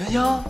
香香，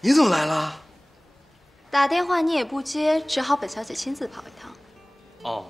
你怎么来了？打电话你也不接，只好本小姐亲自跑一趟。哦。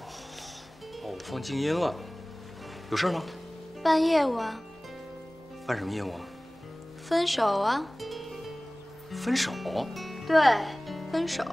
哦，我放静音了。有事吗？办业务啊，办什么业务啊？分手啊，分手？对，分手。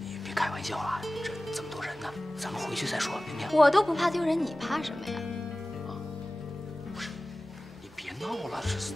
你别开玩笑了，这咱们回去再说，明天。我都不怕丢人，你怕什么呀？啊，不是你别闹了，这是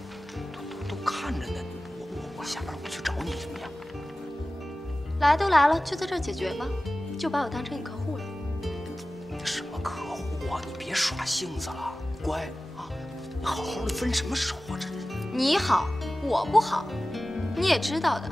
都都都看着呢。我我我下班我去找你，怎么样？来都来了，就在这儿解决吧，就把我当成你客户了。什么客户啊？你别耍性子了，乖啊！你好好的分什么手啊？这是。你好，我不好，你也知道的。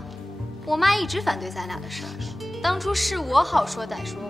我妈一直反对咱俩的事儿，当初是我好说歹说，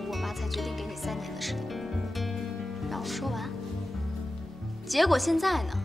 结果现在呢，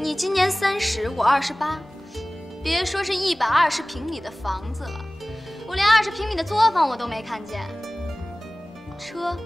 你今年三十，我二十八，别说是一百二十平米的房子了，我连二十平米的作坊我都没看见。车，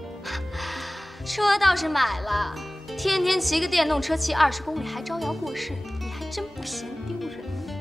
车倒是买了，天天骑个电动车骑二十公里，还招摇过市，你还真不嫌丢人呢。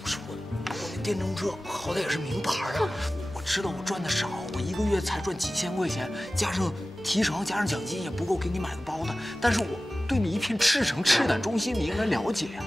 不是我，我那电动车好歹也是名牌啊！我知道我赚的少，我一个月才赚几千块钱，加上提成，加上奖金也不够给你买个包的。但是我对你一片赤诚、赤胆忠心，你应该了解呀、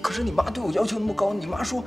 可是你妈对我要求那么高，你妈说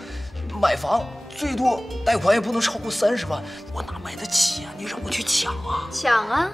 买房最多贷款也不能超过三十万，我哪买得起啊？你让我去抢啊？抢啊，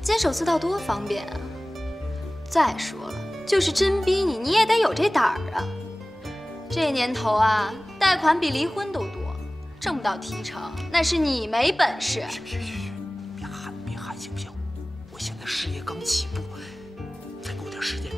监守自盗多方便啊！再说了，就是真逼你，你也得有这胆儿啊。这年头啊，贷款比离婚都多，挣不到提成，那是你没本事。别喊，别喊，行不行？我现在事业刚起步，时间，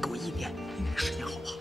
给我一年，一年时间好不好？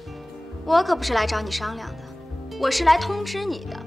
我可不是来找你商量的，我是来通知你的。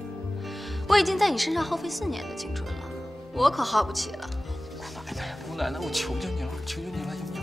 我已经在你身上耗费四年的青春了，我可耗不起了。姑奶奶，姑奶奶，我求求你了，求求你了，行不行？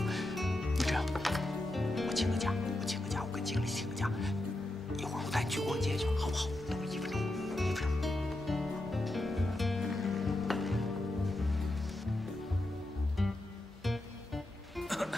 你这样，我请个假，我请个假，我跟经理请个假，一会儿我带你去逛街去，好不好？等我一分钟，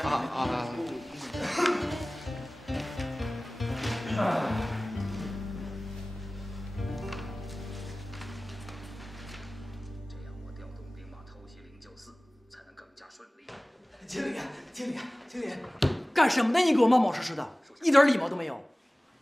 啊啊！这样我调动兵马偷袭灵鹫寺才能更加顺利。经理，经理，经理，干什么呢？你给我冒冒失失的，一点礼貌都没有。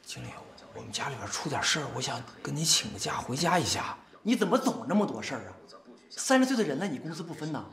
经理，我们家里边出点事儿，我想跟你请个假回家一下。你怎么总那么多事儿啊？三十岁的人了，你公私不分呐？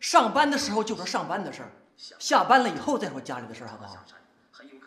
上班的时候就说上班的事儿，下班了以后再说家里的事儿，好不好？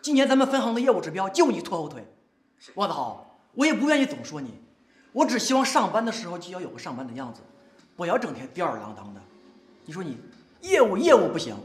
今年咱们分行的业务指标就你拖后腿，王子豪，我也不愿意总说你，我只希望上班的时候就要有个上班的样子，不要整天吊儿郎当的。你说你业务业务不行，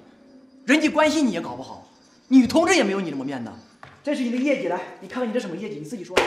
人际关系你也搞不好，女同志也没有你这么面的。这是你的业绩，来，你看看你这什么业绩，你自己说。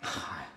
嗨，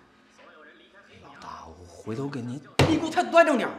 老大，我回头给你。你给我态度端正点儿。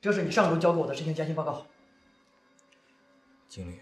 这是你上周交给我的事情加薪报告。经理，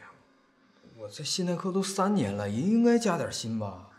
我在信贷科都三年了，也应该加点薪吧？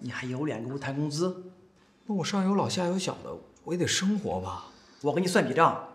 你还有脸跟我谈工资？那我上有老下有小的，我也得生活吧？我给你算笔账，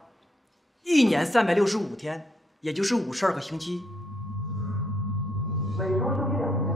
一年三百六十五天，也就是五十二个星期。每周休息两天，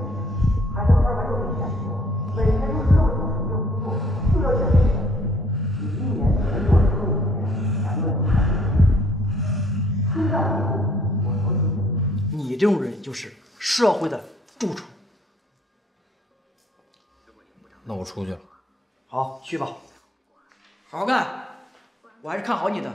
还剩二百六十天，你，这种人就是社会的蛀虫。那我出去了。好，去吧，好好干，我还是看好你的。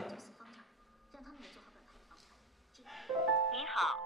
您好，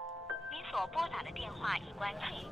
您所拨打的电话已关机。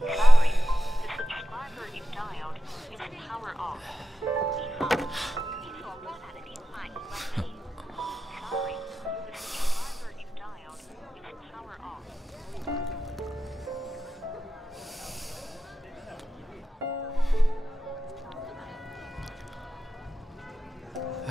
Sorry, the subscriber you dialed is power off. 您好，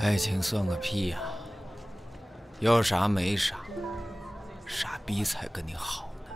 爱情算个屁呀、有啥没啥，傻逼才跟你好呢。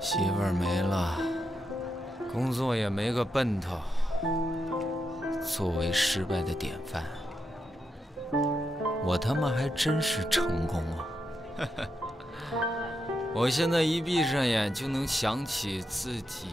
媳妇儿没了，工作也没个奔头，作为失败的典范，我他妈还真是成功啊！我现在一闭上眼就能想起自己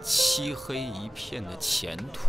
漆黑一片的前途。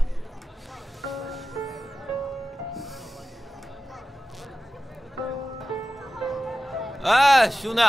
哎，兄弟，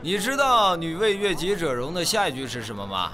你知道“女为悦己者容”的下一句是什么吗？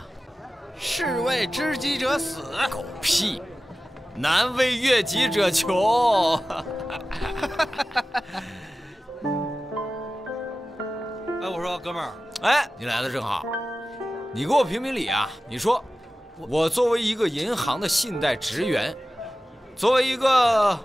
士为知己者死。狗屁！男为悦己者穷。哎，我说哥们儿，哎，你来的正好，你给我评评理啊！你说，我作为一个银行的信贷职员，作为一个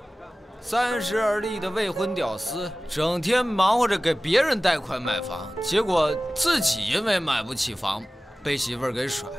三十而立的未婚屌丝，整天忙活着给别人贷款买房，结果自己因为买不起房，被媳妇儿给甩了。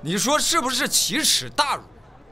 你说是不是奇耻大辱？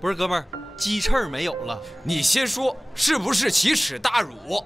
不是哥们儿，鸡翅儿没有了，你先说是不是奇耻大辱？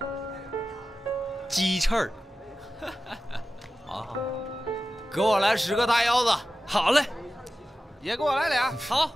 鸡翅儿。啊，给我来十个大腰子。好嘞，也给我来俩。好，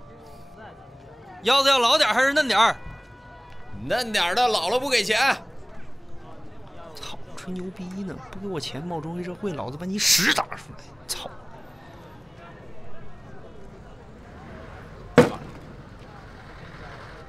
腰子要老点儿还是嫩点儿？嫩点儿的老了不给钱。操，吹牛逼呢！不给我钱，冒充黑社会，老子把你屎打出来！操！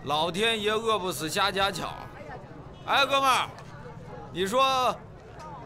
老天爷饿不死瞎家巧。哎，哥们儿，你说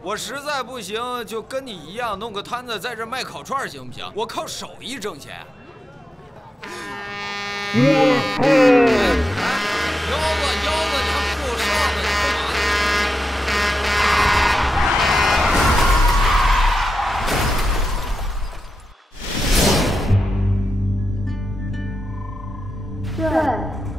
我实在不行，就跟你一样弄个摊子在这卖烤串行不行？我靠手艺挣钱。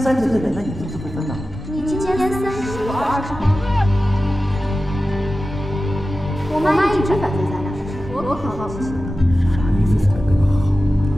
三十岁的人了，你工资不分呢？你今年三十，我二十八。我妈一直反对咱俩，我可好奇了。啥意思？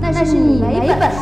那是你没本事。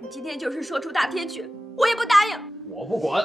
你今天就是说出大天去，我也不答应。我不管，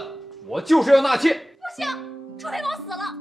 我就是要纳妾。不行，楚天王死了，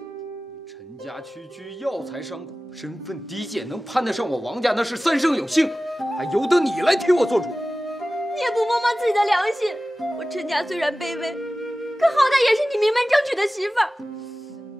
你陈家区区药材商贾，身份低贱，能攀得上我王家那是三生有幸，还由得你来替我做主？你也不摸摸自己的良心。我陈家虽然卑微，可好歹也是你名门正娶的媳妇儿。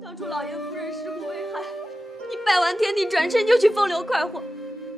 当初老爷夫人尸骨未寒，你拜完天地，转身就去风流快活。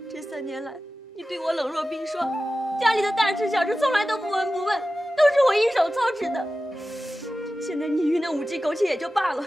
这三年来，你对我冷若冰霜，家里的大事小事从来都不闻不问，都是我一手操持的。现在你愚弄舞姬苟且也就罢了，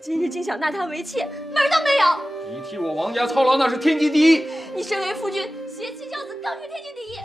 今日竟想纳她为妾，门儿都没有！你替我王家操劳那是天经地义。你身为夫君，携妻孝子更是天经地义。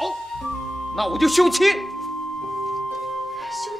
好，那我就休妻。休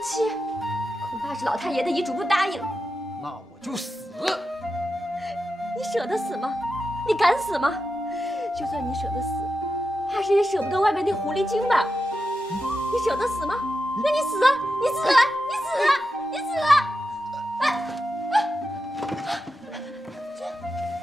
妻，恐怕是老太爷的遗嘱不答应。那我就死。你舍得死吗？你敢死吗？就算你舍得死，怕是也舍不得外面那狐狸精吧？你舍得死吗？那你死啊！你死啊！你死啊！你死啊！哎哎，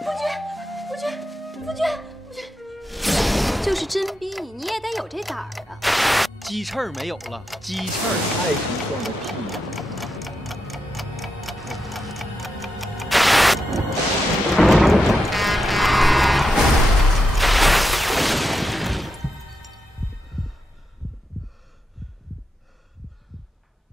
夫君，夫君，夫君，夫君，就是真逼你，你也得有这胆儿啊！鸡翅儿没有了，鸡翅儿。爱情算个屁！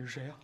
你是谁呀、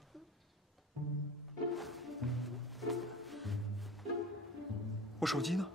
我手机呢？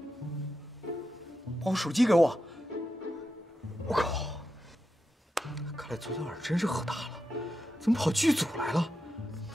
把我手机给我！我靠！看来昨天晚上真是喝大了，怎么跑剧组来了？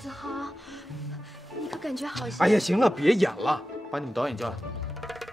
子豪，你可感觉好些？哎呀，行了，别演了，把你们导演叫来，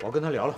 我要跟他聊聊。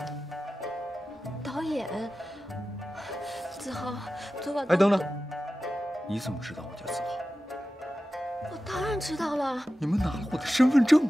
导演，子豪，昨晚哎，等等，你怎么知道我叫子豪？我当然知道了。你们拿了我的身份证？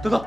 等等，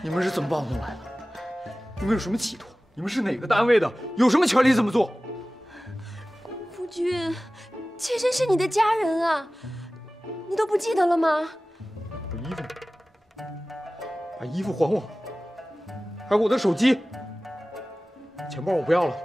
你们是怎么把我弄来的？你们有什么企图？你们是哪个单位的？有什么权利这么做？夫君，妾身是你的家人啊，你都不记得了吗？我衣服？把衣服还我，还有我的手机，钱包我不要了，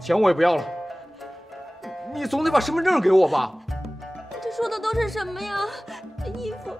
钱我也不要了。你总得把身份证给我吧？这说的都是什么呀？这衣服，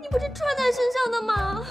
你不是穿在身上的吗？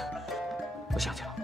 我想起来了，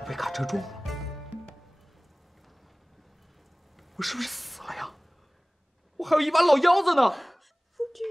我被卡车撞了，我是不是死了呀？我还有一把老腰子呢。夫君，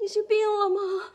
你是病了吗？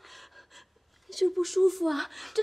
你是不舒服啊？这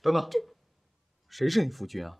等等，这谁是你夫君啊？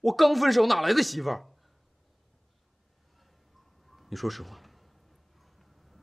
我刚分手，哪来的媳妇儿？你说实话，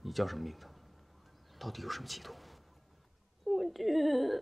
你叫什么名字？到底有什么企图？夫君，你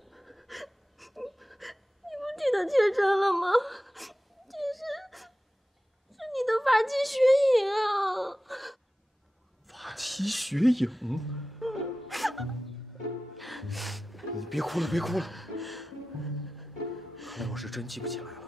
不记得妾身了吗？妾身是你的发妻雪影啊！发妻雪影。你别哭了，别哭了。看来我是真记不起来了。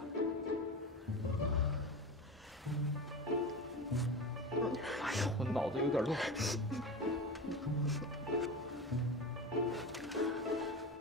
我脑子有点乱。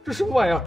这什么玩意儿？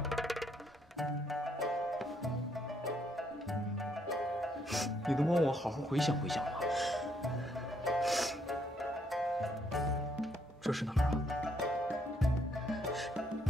你能帮我好好回想回想吗？这是哪儿啊？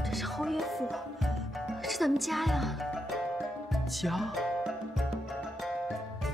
这是侯爷府，是咱们家呀。家，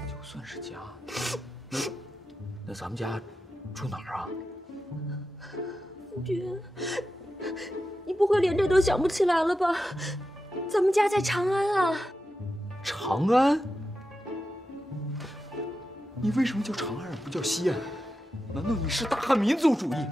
就算是家，那那咱们家住哪儿啊？夫君，你不会连这都想不起来了吧？咱们家在长安啊。长安？你为什么叫长安而不叫西安？难道你是大汉民族主义？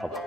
好吧，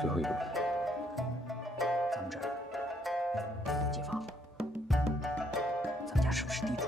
最后一个问题，咱们这儿解放了，咱们家是不是地主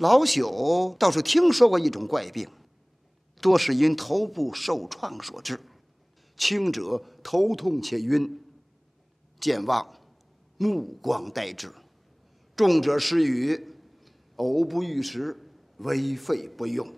老朽倒是听说过一种怪病，多是因头部受创所致，轻者头痛且晕，健忘，目光呆滞；重者失语，偶不欲食，为肺不用。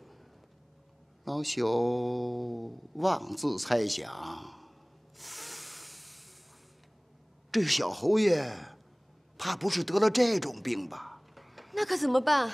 老朽妄自猜想，这小侯爷怕不是得了这种病吧？那可怎么办？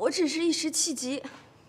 我只是一时气急，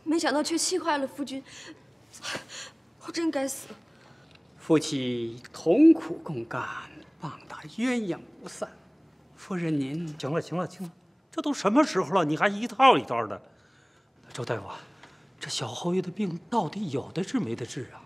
没想到却气坏了夫君。我真该死。夫妻同苦共甘，棒打鸳鸯不散。夫人您行了，行了，行了，这都什么时候了，你还一套一套的。周大夫，这小侯爷的病到底有的治没得治啊？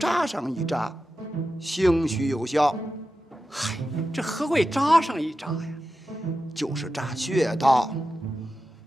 扎上一扎，兴许有效。嗨这何谓扎上一扎呀？就是扎穴道，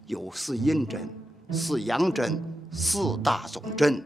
有四阴针、四阳针、四大总针、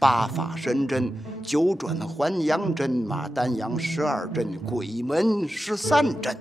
八法神针、九转还阳针、马丹阳十二针、鬼门十三针。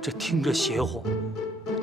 这听着邪乎，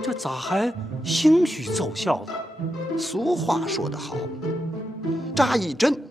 这咋还兴许奏效呢？俗话说得好，扎一针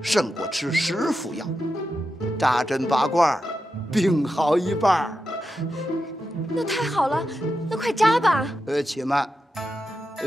胜过吃十副药，扎针拔罐，病好一半儿。那太好了，那快扎吧！呃，且慢，呃，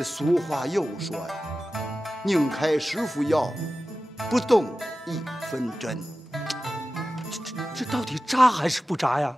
俗话又说呀，宁开十副药，不动一分针。这这这到底扎还是不扎呀？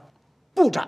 不扎。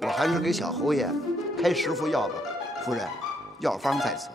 我还是给小侯爷开十副药吧，夫人，药方在此。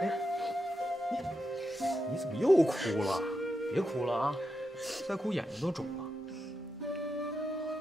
哎，你你怎么又哭了？别哭了啊！再哭眼睛都肿了。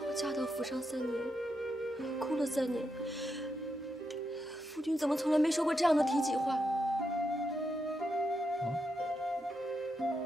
我嫁到府上三年，哭了三年，夫君怎么从来没说过这样的体己话？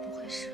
不会是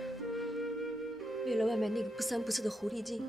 为了外面那个不三不四的狐狸精，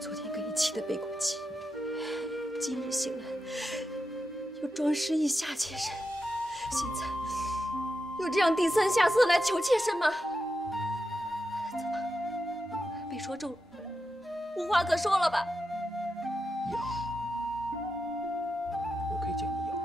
昨天跟你气得背过气，今日醒来又装失忆下妾身，现在又这样低三下四来求妾身吗？说中了？无话可说了吧？痒，我可以叫你痒吗？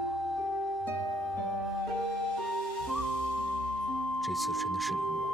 这次真的是你误了我。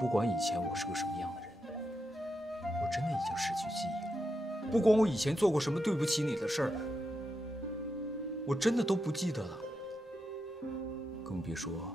不管以前我是个什么样的人，我真的已经失去记忆了。不管我以前做过什么对不起你的事儿，我真的都不记得了。更别说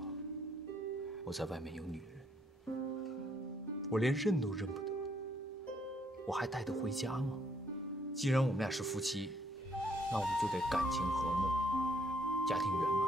我在外面有女人，我连认都认不得。我还带他回家吗？既然我们俩是夫妻，那我们就得感情和睦，家庭圆满。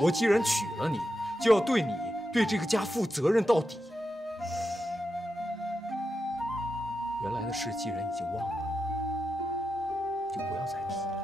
我既然娶了你，就要对你、对这个家负责任到底。原来的事既然已经忘了，就不要再提了。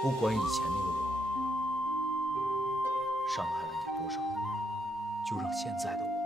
不管以前那个我伤害了你多少，就让现在的我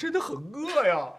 真的很饿呀，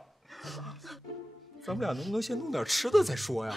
咱们俩能不能先弄点吃的再说呀？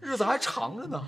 日子还长着呢。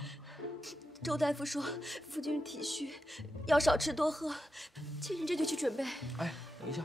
周大夫说，夫君体虚，要少吃多喝。妾身这就去准备。哎，等一下，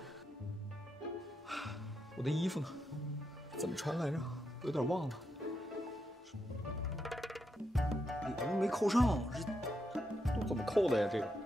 我的衣服呢？怎么穿来着？我有点忘了。领子没扣上，这都怎么扣的呀？这个。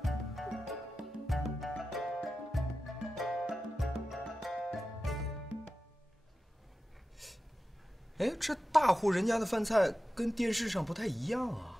大户人家的饭菜跟电视上不太一样啊。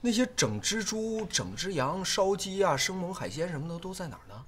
那些整只猪、整只羊、烧鸡啊、生猛海鲜什么的都在哪儿呢？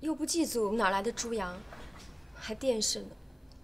又不祭祖，哪来的猪羊？还电视呢？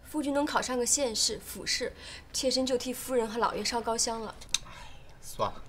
夫君能考上个县试、府试，妾身就替夫人和老爷烧高香了。算了，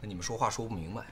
跟你们说话说不明白，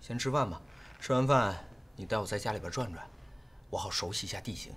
先吃饭吧。吃完饭，你带我在家里边转转，我好熟悉一下地形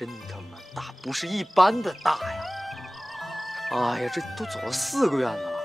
真他妈大，不是一般的大呀！哎呀，这都走了四个院子了，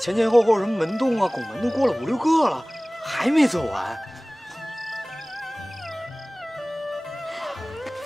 前前后后什么门洞啊、拱门都过了五六个了，还没走完。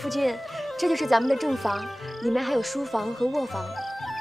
夫君，这就是咱们的正房，里面还有书房和卧房。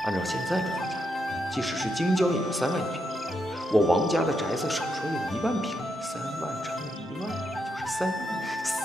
按照现在的房价，即使是京郊也要三万一平。我王家的宅子少说有一万平，三万乘以一万，也就是三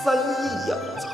三亿呀！我操！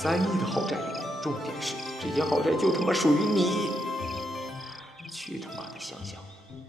三亿的豪宅里，重点是这间豪宅就他妈属于你。去他妈的想想，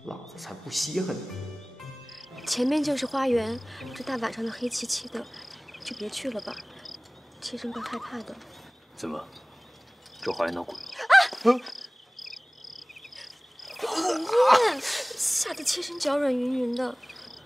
老子才不稀罕呢！前面就是花园，这大晚上的黑漆漆的，就别去了吧，妾身怪害怕的。怎么，这花园闹鬼了？啊！讨厌，吓得妾身脚软云云的。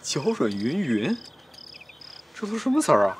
脚软云云，这都什么词儿啊？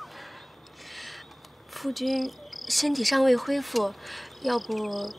夫君身体尚未恢复，要不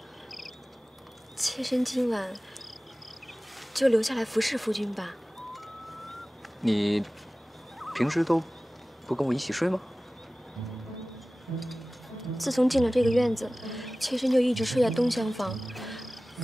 妾身今晚就留下来服侍夫君吧。你平时都不跟我一起睡吗？自从进了这个院子，妾身就一直睡在东厢房。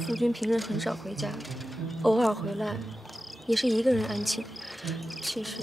夫君平日很少回家，偶尔回来，也是一个人安寝。妾身，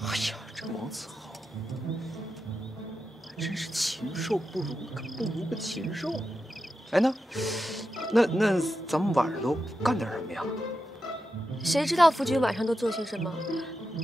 哎呀，这王子豪，还真是禽兽不如不如个禽兽。哎，那那那咱们晚上都干点什么呀？谁知道夫君晚上都做些什么？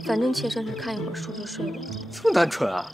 反正妾身是看一会儿书就睡了。这么单纯啊？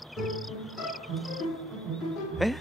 哎，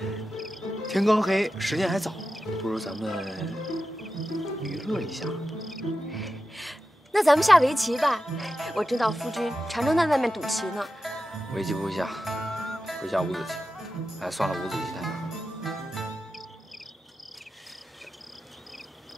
天刚黑，时间还早，不如咱们娱乐一下。那咱们下围棋吧。我知道夫君常常在外面赌棋呢。围棋不下，会下五子棋。哎，算了，五子棋太难了。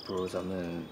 不如咱们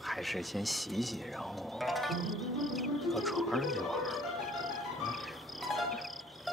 还是先洗洗，然后到床上去玩。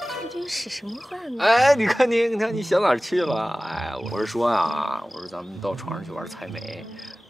夫君使什么坏呢？哎，你看你，你看你想哪儿去了？哎，我是说啊，我说咱们到床上去玩猜谜，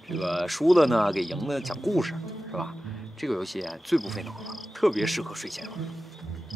这个输的呢给赢的讲故事，是吧？这个游戏最不费脑子，特别适合睡前玩。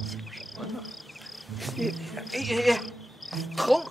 想什么呢？哎哎哎，疼！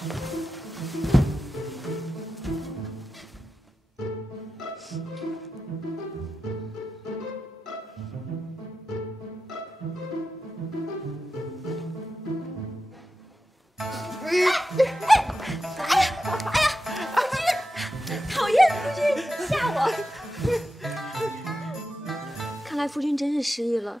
失忆了，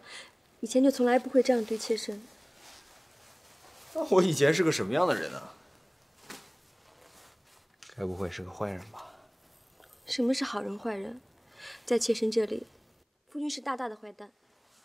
以前就从来不会这样对妾身。那我以前是个什么样的人啊？该不会是个坏人吧？什么是好人坏人？在妾身这里，夫君是大大的坏蛋。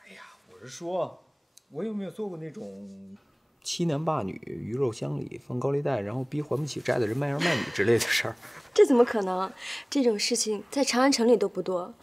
哎呀我是说，我有没有做过那种欺男霸女、鱼肉乡里、放高利贷，然后逼还不起债的人卖儿卖女之类的事儿？这怎么可能？这种事情在长安城里都不多，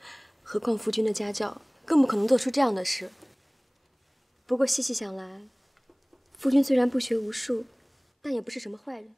何况夫君的家教，更不可能做出这样的事。不过细细想来，夫君虽然不学无术，但也不是什么坏人，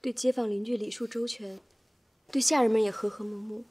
对街坊邻居礼数周全，对下人们也和和睦睦。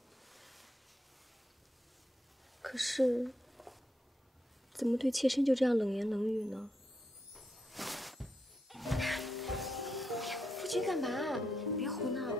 可是，怎么对妾身就这样冷言冷语呢？夫君干嘛？别胡闹！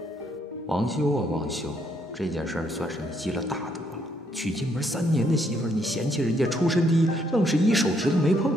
王修啊，王修，这件事算是你积了大德了。娶进门三年的媳妇儿，你嫌弃人家出身低，愣是一手指头没碰。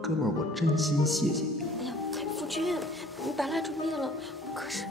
哥们儿，我真心谢谢你。哎呀，夫君，你把蜡烛灭了，可是。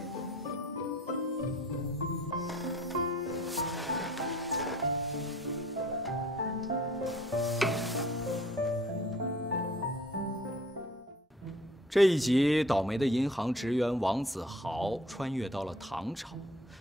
这一集，倒霉的银行职员王子豪穿越到了唐朝，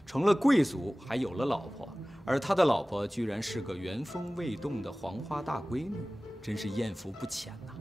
成了贵族，还有了老婆，而他的老婆居然是个原封未动的黄花大闺女，真是艳福不浅呐。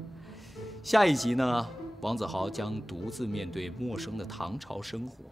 下一集呢，王子豪将独自面对陌生的唐朝生活，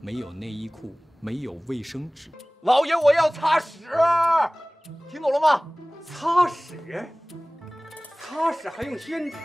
没有内衣裤，没有卫生纸。老爷，我要擦屎，听懂了吗？擦屎，擦屎还用宣纸？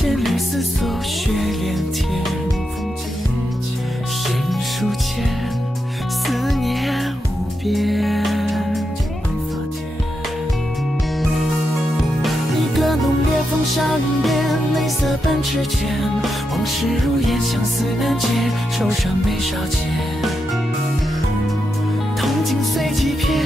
千缕丝素雪连天。行书间，思念无边。一个浓烈风笑云边，泪色半指尖，往事如烟，相思难解，愁伤眉梢间。铜镜碎几片，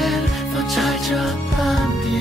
发钗着半边。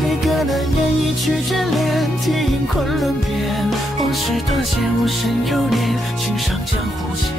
你可能演一曲眷恋，啼饮昆仑边，往事断线，我身犹念，情上江湖间。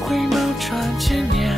回眸转千年，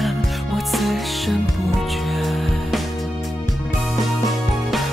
我此生不倦。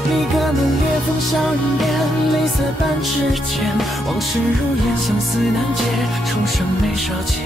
你可能烈风笑云边，泪色半指尖，往事如烟，相思难解，愁伤眉梢间。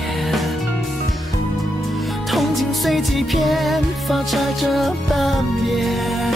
铜镜随几片，发钗折半边。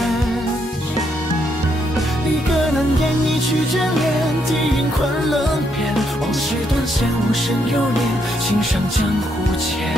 一曲眷恋，低吟昆仑遍，往事断线，无声幽念，情上江湖间。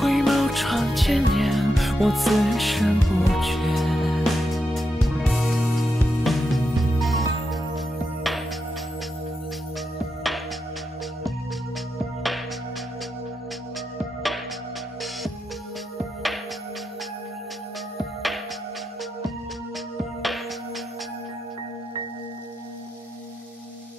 回眸闯千年，我此生不。